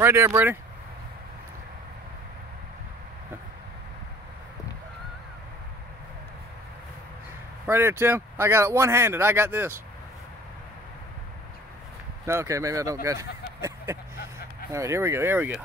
Right there, Brady. Right there, Tim. I got it one-handed. I got this. No, okay, maybe I don't got it. All right, here we go. Here we go.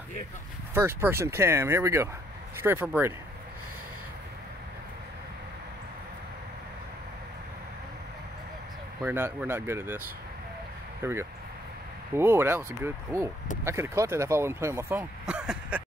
First person cam. Here we go. Straight for Brady. We're not we're not good at this. Here we go. Ooh, that was a good. Ooh, I could have caught that if I wasn't playing my phone.